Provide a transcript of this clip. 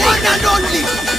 one and only.